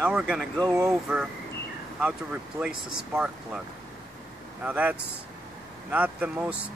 Now we're gonna go over how to replace a spark plug. Now that's not the most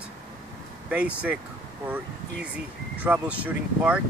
basic or easy troubleshooting part,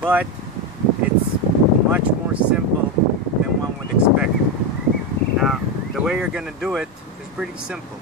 but it's much more simple than one would expect. Now, the way you're gonna do it is pretty simple.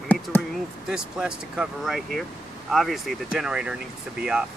We need to remove this plastic cover right here. Obviously, the generator needs to be off.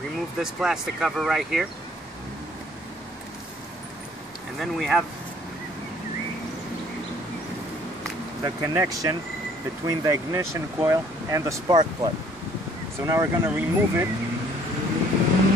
Remove this plastic cover right here. And then we have the connection between the ignition coil and the spark plug. So now we're going to remove it.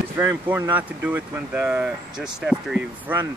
It's very important not to do it when the just after you've run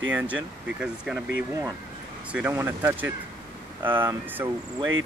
the engine because it's going to be warm. So you don't want to touch it. Um, so wait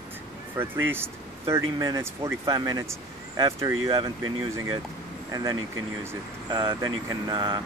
for at least 30 minutes, 45 minutes after you haven't been using it and then you can use it. Uh, then you can uh,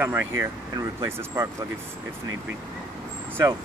come right here and replace the spark plug if, if need be. So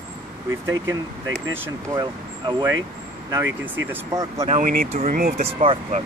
we've taken the ignition coil away. Now you can see the spark plug. Now we need to remove the spark plug.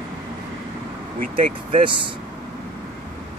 We take this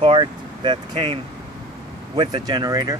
part that came with the generator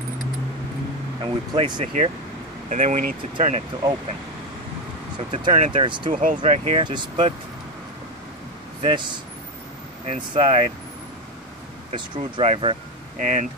and we place it here and then we need to turn it to open. So to turn it there's two holes right here. Just put this inside the screwdriver and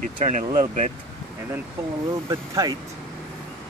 you turn it a little bit and then pull a little bit tight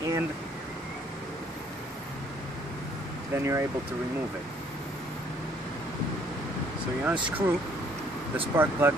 and then you're able to remove it. So you unscrew the spark plug.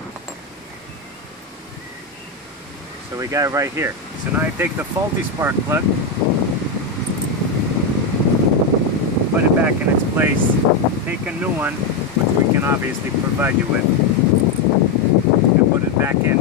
So we got it right here. So now I take the faulty spark plug, put it back in its place, take a new one, which we can obviously provide you with, and put it back in.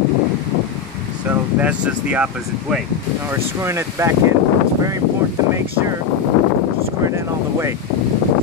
So that's just the opposite way. Now we're screwing it back in. It's very important to make sure to screw it in all the way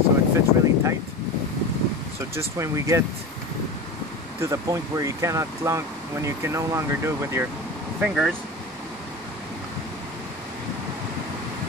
so it fits really tight. So just when we get to the point where you cannot when you can no longer do it with your fingers,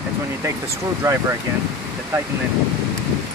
that's when you take the screwdriver again to tighten it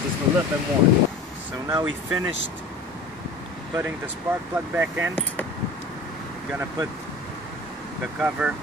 just a little bit more. So now we finished putting the spark plug back in. Gonna put the cover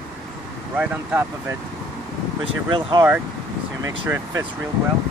right on top of it. Push it real hard so you make sure it fits real well.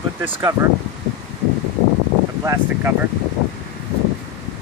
Put this cover, the plastic cover,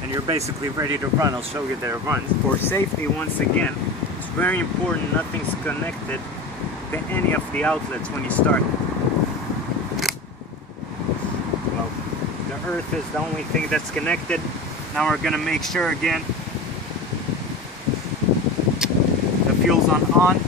and you're basically ready to run. I'll show you that it runs. For safety, once again, it's very important nothing's connected to any of the outlets when you start. Well, the earth is the only thing that's connected. Now we're gonna make sure again on on,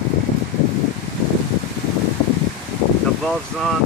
the valve's on,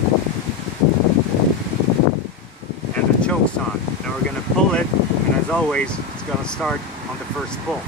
and the choke's on. Now we're gonna pull it, and as always, it's gonna start on the first pull.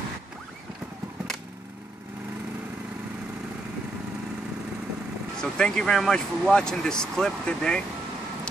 So thank you very much for watching this clip today.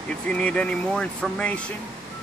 If you need any more information,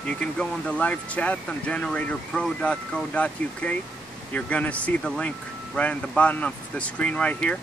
you can go on the live chat on generatorpro.co.uk. You're gonna see the link right in the bottom of the screen right here.